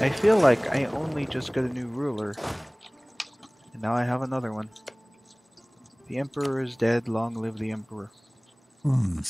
I feel like I only just got a new ruler. And now I have another one. The Emperor is dead, long live the Emperor. Hmm.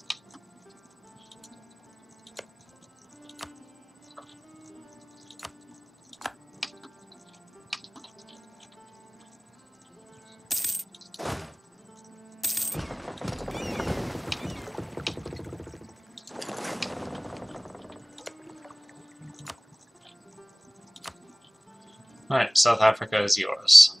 South Africa is yours.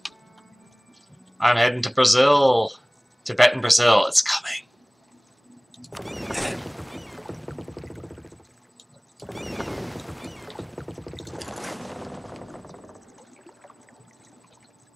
I'm heading to Brazil. Tibet and Brazil, it's coming.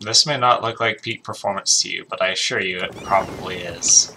This may not look like peak performance to you, but I assure you it probably is.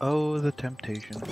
Oh, the temptation.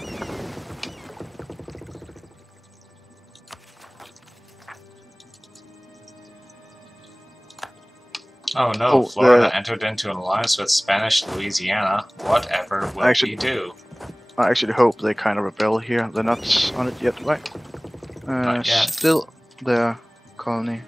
Oh no, Oh, Florida the- entered into an alliance with Spanish Louisiana. Whatever will Actually- we do? I actually hope they kind of rebel here. They're not on it yet, right? Uh, Not yet. Still the colony.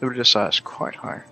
Liberty size quite high.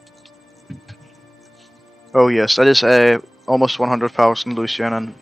Oh yes, that is a almost 100,000 Lucianan.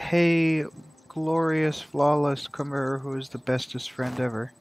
Hey, glorious, flawless Khmer, who is the bestest friend ever.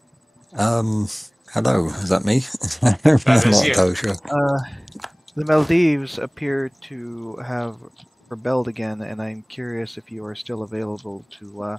Um, hello, is that me? That is you. sure. Uh, the Maldives appear to have rebelled again, and I'm curious if you are still available to uh,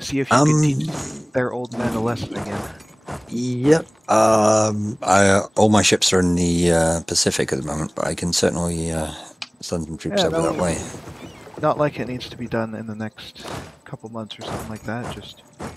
see if you can Um, teach their old man a lesson again. Yep. Um, I, uh, all my ships are in the uh, Pacific at the moment, but I can certainly uh, send some troops Yeah, over that no- way. Not like it needs to be done in the next couple months or something like that. Just you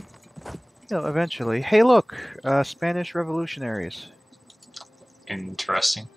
know, eventually. Hey, look, uh, Spanish revolutionaries. Interesting.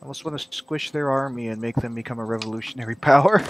I almost want to squish their army and make them become a revolutionary power.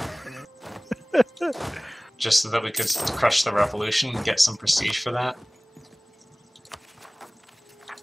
Just so that we could crush the revolution and get some prestige for that.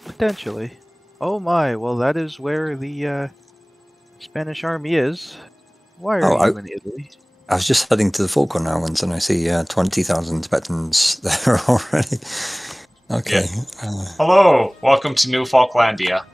Potentially. Oh my, well that is where the uh, Spanish army is. Why are Oh, you I- in Italy? I was just heading to the Falkland Islands and I see uh, 20,000 Tibetans there already. Okay. Uh, Hello, welcome to New Falklandia.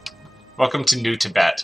Welcome to New Tibet.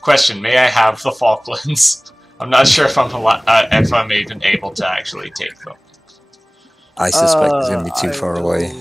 Question: May I have the Falklands? I'm not sure if I'm al- uh, if I'm even able to actually take them. I suspect it's going to be Uh, too I far away,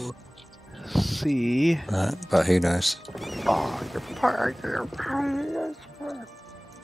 See. uh, but who knows? Oh, your part, your part.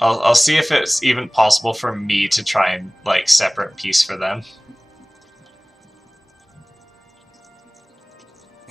I'll I'll see if it's even possible for me to try and like separate peace for them.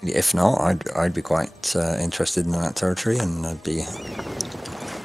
If not, I'd, I'd be quite uh, interested in that territory and I'd be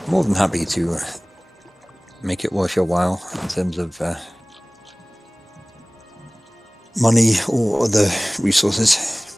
more than happy to uh, make it worth your while in terms of uh, money or other resources.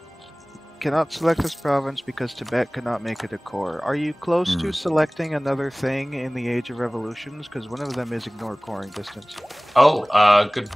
Cannot select this province because Tibet cannot make it a core. Are you close to Hmm. selecting another thing in the Age of Revolutions? Because one of them is ignore coring distance. Oh, uh, good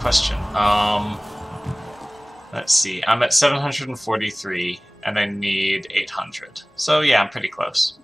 question. Um, let's see. I'm at 743, and I need 800. So yeah, I'm pretty close.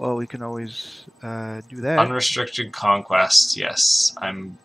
Well, we can always uh, do that. Unrestricted conquest. Yes, I'm.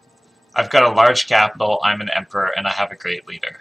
I've got a large capital. I'm an emperor, and I have a great leader.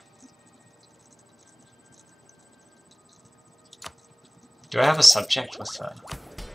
Do I have a subject with that?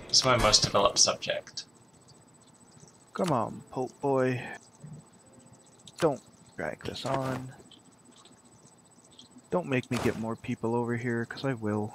This is my most developed subject. Come on, Pope boy. Don't drag this on. Don't make me get more people over here, because I will.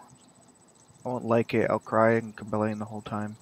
I won't like it, I'll cry and complain the whole time.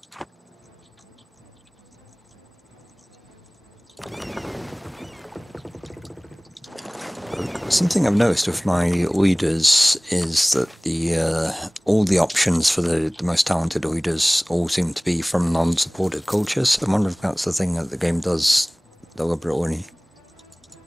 Something I've noticed with my leaders is that the uh, all the options for the, the most talented leaders all seem to be from non-supported cultures. I wonder if that's the thing that the game does deliberately.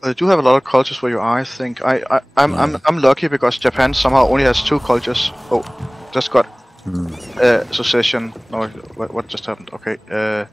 They do have a lot of cultures where you are. I think I, I I'm, I'm I'm lucky because Japan somehow only has two cultures. Oh, just got Hmm. uh, succession. No, what, what just happened? Okay. Uh,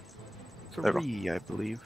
There we go. Three, I believe.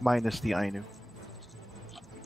Minus the Ainu.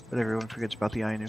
But everyone forgets about the Ainu.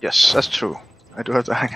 yes, that's true. I do have the hang.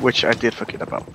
Which I did forget about.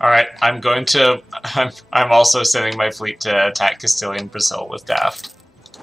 All right, I'm going to. I'm. I'm also sending my fleet to attack Castilian Brazil with Daft.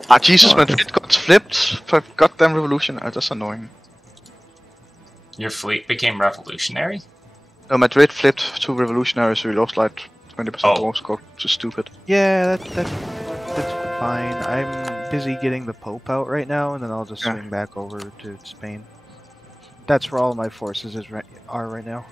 Ah, Jesus, Oh, my fleet got flipped for goddamn revolution. Ah, that's annoying. Your fleet became revolutionary. No, Madrid flipped to revolutionary, so we lost like 20% Oh. war score. Just stupid. Yeah, that, that, that's fine. I'm busy getting the Pope out right now, and then I'll just Yeah. swing back over to Spain. That's where all my forces is right, are right now.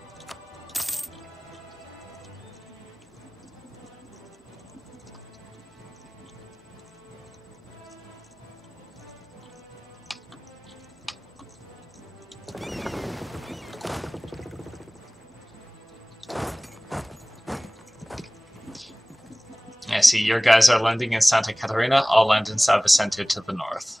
See your guys are landing in Santa Catarina. I'll land in San Vicente to the north.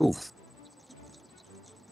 Ooh.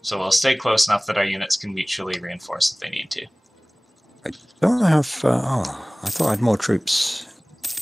So we'll stay close enough that our units can mutually reinforce if they need to. I don't have? Uh, oh, I thought I had more troops.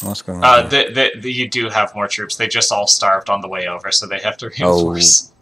What's going on? Uh, the, the, the, you do have more troops. They just all starved on the way over, so they have to reinforce.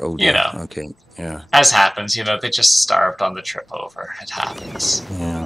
oh, you dear. know. Okay. Yeah. As happens, you know, they just starved on the trip over. It happens. Yeah.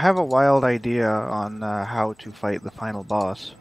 I have a wild idea on uh, how to fight the final boss.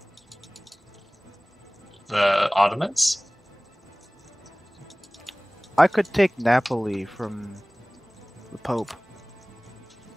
The Ottomans? I could take Napoli from the Pope,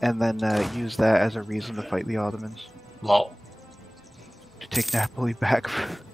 and then uh, use that as a reason to fight the Ottomans. Lol. To take Napoli back,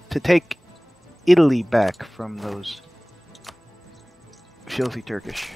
to take Italy back from those filthy Turkish.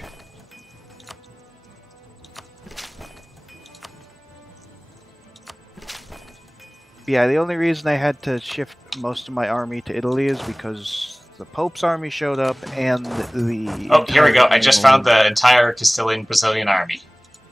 Yeah, the only reason I had to shift most of my army to Italy is because the Pope's army showed up and the. Oh, here we go. I just found the entire Castilian Brazilian army.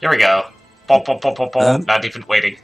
Here we go. Boom, boom, boom, boom, boom. Um, Not even waiting.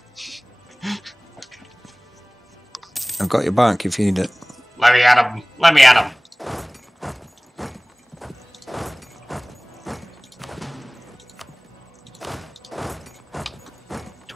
I've got your back if you need it. Let me at him. Let me at him.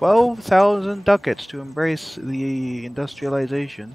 Twelve thousand ducats to embrace the industrialization.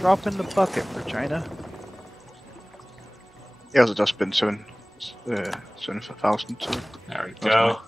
Drop in the bucket for China. It also just been seven, uh, seven thousand to There we That's go.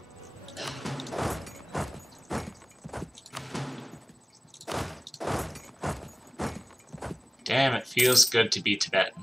Damn, it feels good to be Tibetan.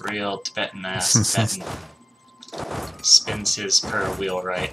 Real Tibetan ass Tibetan. Spins his per wheel right.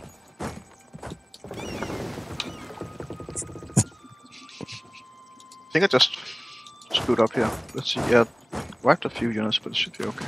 I think I just screwed up here. Let's see. Yeah, wiped a few units, but it should be okay.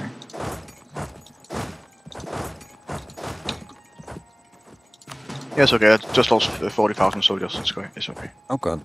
Yeah, it's okay. I just lost uh, 40,000 soldiers. It's okay. It's okay. Oh god.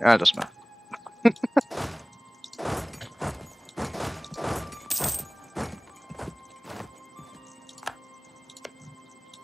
Yeah, it doesn't matter.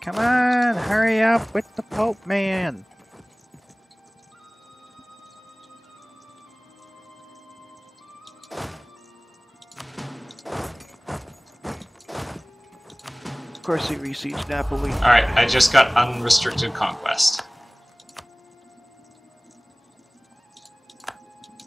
Come on, hurry up with the Pope man. Course, he besieged Napoli. Alright, I just got unrestricted conquest.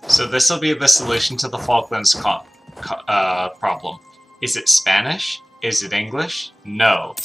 So this will be the solution to the Falklands co- co- uh, problem. Is it Spanish? Is it English? No.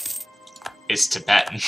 It's Tibetan.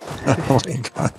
oh my god.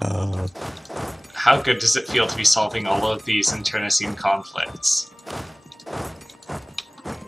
Uh, How good does it feel to be solving all of these internecine conflicts?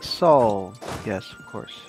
Solved. Yes, of course.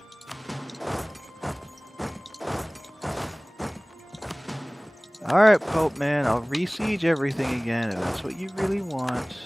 Alright, Pope man, I'll resiege everything again if that's what you really want.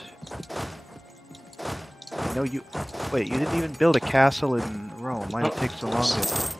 know you. Wait, you didn't even build a castle in Rome. Why did it take so long to?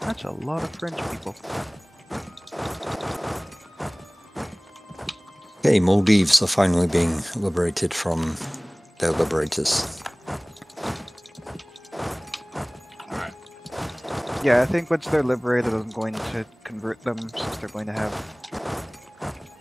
That's a lot of French people. Okay, Maldives are finally being liberated from their liberators. Alright. Yeah, I think once they're liberated, I'm going to convert them since they're going to have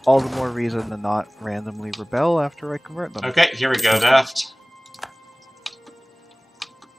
all the more reason to not randomly rebel after I convert them. Okay, here we go, Daft.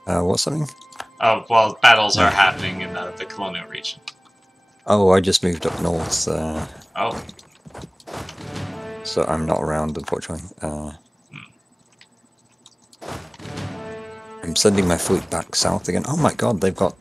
Uh, what's something? Oh, well, battles are happening in uh, the colonial region. Oh, I just moved up north, uh, Oh, so I'm not around, unfortunately. Uh, I'm sending my fleet back south again. Oh my god, they've got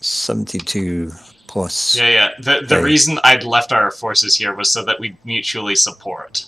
72 plus. yeah, yeah. The, the reason I'd left our forces here was so that we mutually support.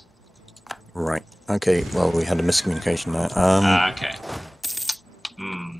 Right. Okay, well, we had a miscommunication there. Um, Ah, okay. Hmm.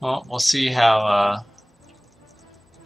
Well, we'll see how, uh...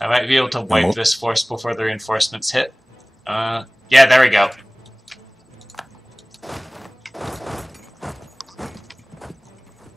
I might be able to wipe this force before the reinforcements hit. Uh, yeah, there we go.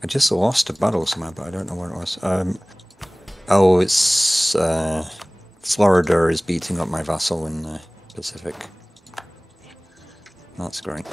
I just lost a battle somewhere, but I don't know where it was. Um, oh, it's uh, Florida is beating up my vassal in the Pacific. That's great.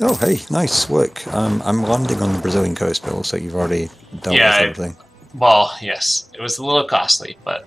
Oh, hey, nice work. Um, I'm landing on the Brazilian coast, Bill, so you've already dealt Yeah, with everything. Well, yes. It was a little costly, but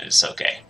it's okay.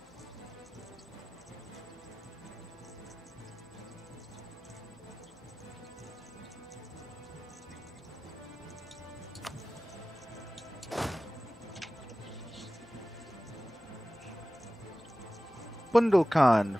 Bundle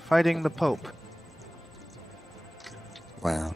fighting the Pope. Wow.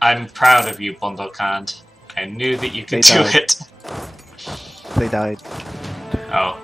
I'm proud of you, Bundokand. I knew that you could They do died. it. They died. Oh.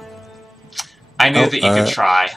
I knew Oh, that you uh, could try.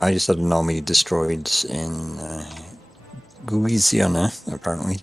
I just had an army destroyed in uh, Louisiana, apparently.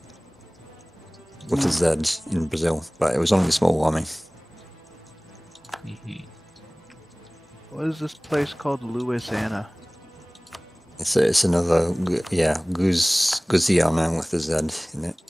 With a Z in Brazil, but it was only a small army. Mhm. What is this place called? Louisiana. It's a, it's another yeah Guz Guziana with a Z in it,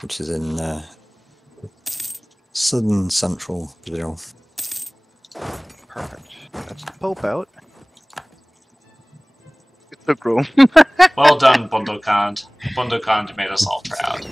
which is in uh, southern central Brazil. Perfect. That's the Pope out. It took Rome. Well done, Bundokand. Bundokand made us all proud.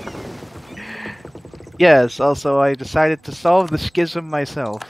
Yes, also I decided to solve the schism myself.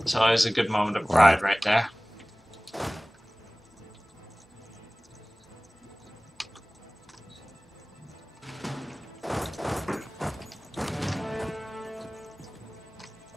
It's always a good moment of pride right there.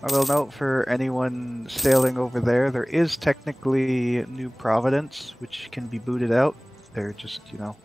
I will note for anyone sailing over there, there is technically New Providence, which can be booted out. They're just, you know.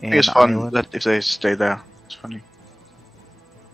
It's fun island. that if they stay there. It's funny.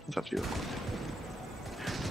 It's up to you.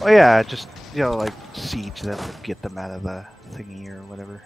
Oh yeah, just you know, like siege them get them out of the thingy or whatever.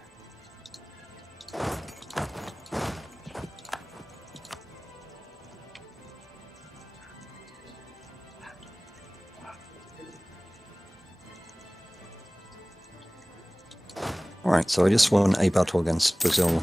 Alright, so I just won a battle against Brazil.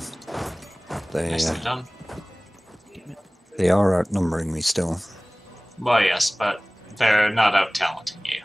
They Nicely uh, done. they are outnumbering me still. Well, yes, but they're not out talenting you.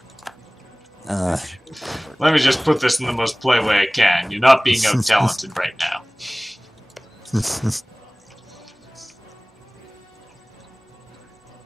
Uh, Let me just put this in the most play way I can. You're not being out talented right now.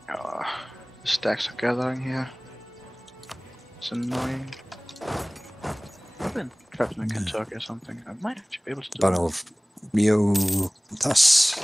Uh, the stacks are gathering here. It's annoying. I've been trapped in Kentucky or something. I might actually be able to do battle of Rio Tas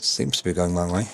seems to be going my way.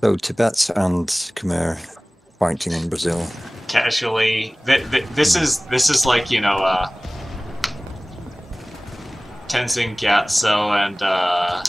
So Tibet and Khmer fighting in Brazil. Casually, th- th- this is this is like you know, uh, Tenzin Gyatso and uh,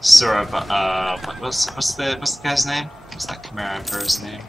Surab. Uh, what, what's what's the what's the guy's name? What's that Khmer Emperor's name?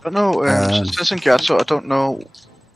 I don't know. Um, Um, Citizen Gyatso, I don't know.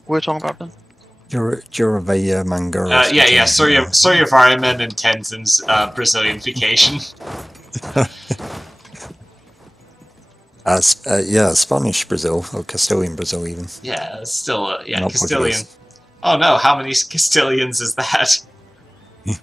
What are talking about then? Jura- Juravaya manga. or Uh, yeah, yeah. something. Surya Suryavarman and Tenzin's uh, Brazilian vacation. Uh, uh, yeah, Spanish Brazil or Castilian Brazil even. Yeah, still uh, yeah Not Castilian. Portuguese. Oh no, how many Castilians is that?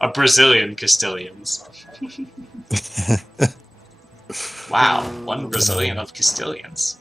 A Brazilian Castilians. wow, one Brazilian of Castilians.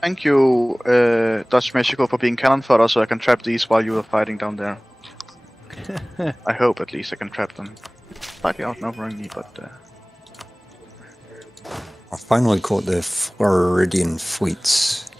Thank you, uh, Dutch Mexico, for being cannon fodder so I can trap these while you are fighting down there. I hope at least I can trap them. Slightly outnumbering me, but uh, I finally caught the Floridian fleets.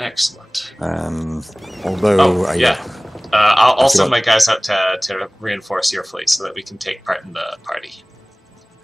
Excellent. Um, although, Oh, I, yeah. Uh, I'll, I'll send my guys out to, to reinforce your fleet so that we can take part in the party.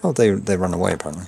Oh, they they run away apparently.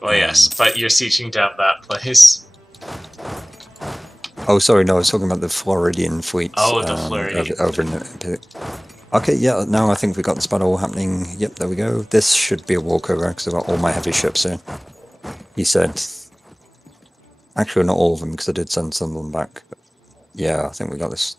Well, yes, but you're sieging down that place. Oh, sorry, no, I was talking about the Floridian fleets. Oh, the um, Floridian. Over, over in the, okay, yeah, now I think we've got this battle happening. Yep, there we go. This should be a walkover because I've got all my heavy ships here. He said. Actually, not all of them because I did send some of them back. But yeah, I think we got this.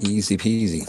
Easy peasy.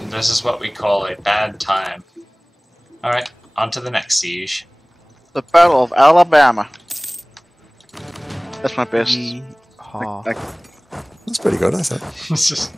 And this is what we call a bad time. Alright, on to the next siege. the Battle of Alabama. That's my best. Yeehaw. Like, That's pretty good, I think. It's just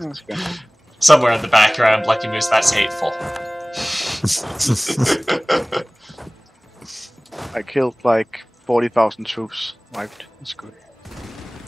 somewhere in the background, Lucky Moose, that's hateful. I killed like 40,000 troops. Wiped. That's good.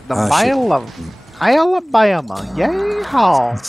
The Ah, shit. Battle of Alabama. Yeehaw!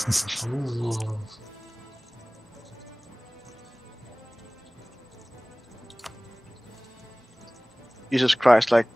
Jesus Christ, like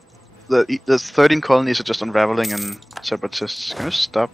the the 13 colonies are just unraveling and separatists. Can you stop?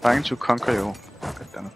Trying to conquer you. God damn it.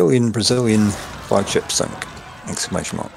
Brazilian Brazilian flagship sunk! Exclamation mark.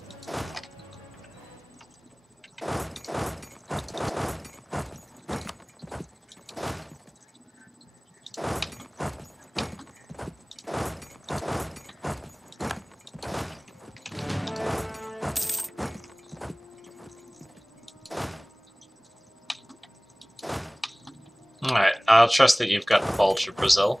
Alright, I'll trust that you've got the bulge of Brazil.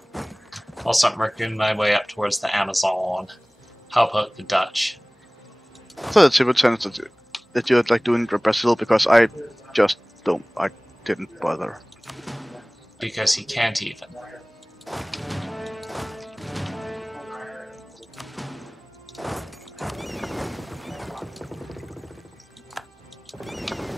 I'll start working my way up towards the Amazon. How about the Dutch? I thought the Tibetans that, you- that you're like doing Brazil because I just don't. I didn't bother. Because he can't even.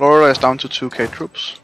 Florida is down to 2k troops.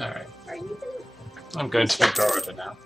Alright, Are you gonna? I'm going to Florida now.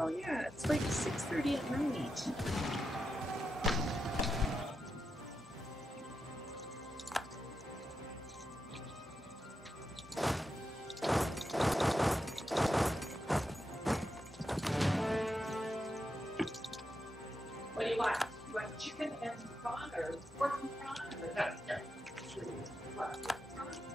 Oh yeah, it's like six thirty at night.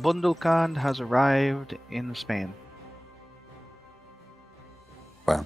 Bundelkhand has arrived in Spain. Wow.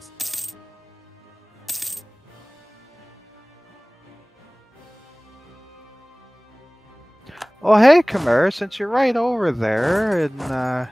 Oh, hey, Khmer, since you're right over there in uh,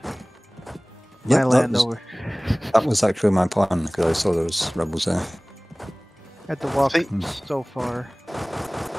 my Yeah, that land was, over. that was actually my plan because I saw those rebels there. Had to walk think- so far.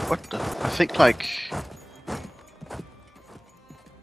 What the? I think like.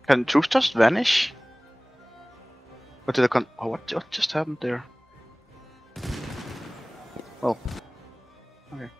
Can truth just vanish? What did I con? Oh, what what just happened there? Oh. Okay.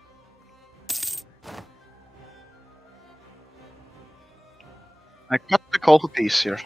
I got the call for peace here.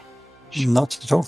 Not at all.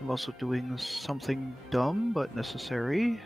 I'm also doing something dumb but necessary.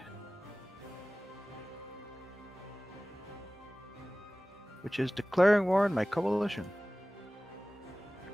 Which is declaring war on my coalition.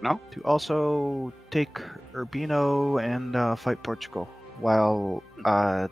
No? To also take Urbino and uh, fight Portugal while uh,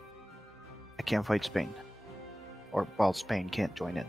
I can't fight Spain. Or while Spain can't join in.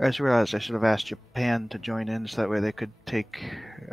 I just realized I should have asked Japan to join in so that way they could take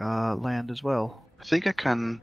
uh, land as well. I think I can.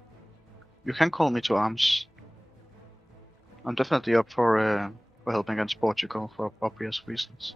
You can call me to arms. I'm definitely up for uh, for helping against Portugal for obvious reasons.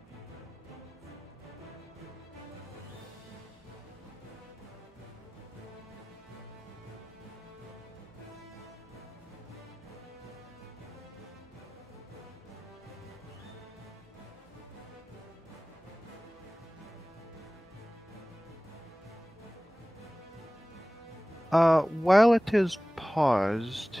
Uh, while it is paused,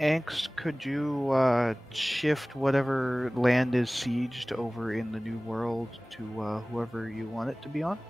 Angst, could you uh, shift whatever land is sieged over in the new world to uh, whoever you want it to be on?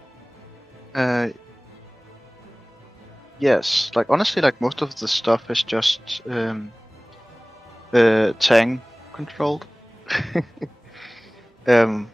Uh, yes, like honestly, like most of the stuff is just um, uh, Tang controlled. um,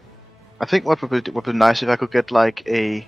I think what would be would be nice if I could get like a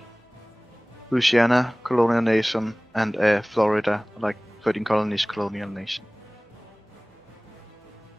Louisiana colonial nation and a Florida like 13 colonies colonial nation,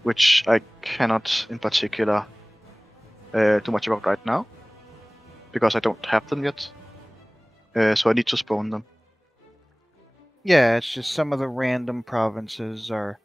which I cannot in particular uh, do much about right now because I don't have them yet. Uh, so I need to spawn them. Yeah, it's just some of the random provinces are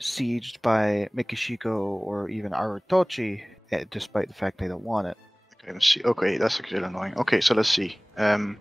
sieged by Mikishiko or even Arutochi, eh, despite the fact they don't want it. Okay, let's see. Okay, that's actually annoying. Okay, so let's see. Um,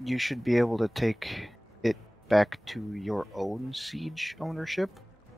You should be able to take it back to your own siege ownership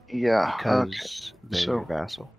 yeah. Okay. because they're so- your vassal.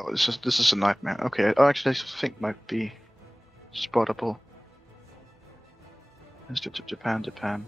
Oh, this is this is a nightmare. Okay, I actually think might be spottable. Let's do to Japan, Japan.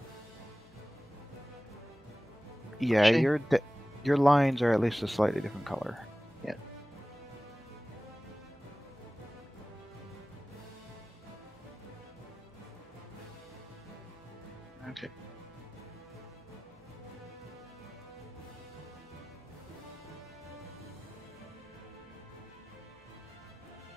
Yeah, Actually- your your lines are at least a slightly different color.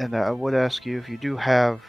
And I would ask you if you do have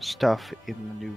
stuff in the new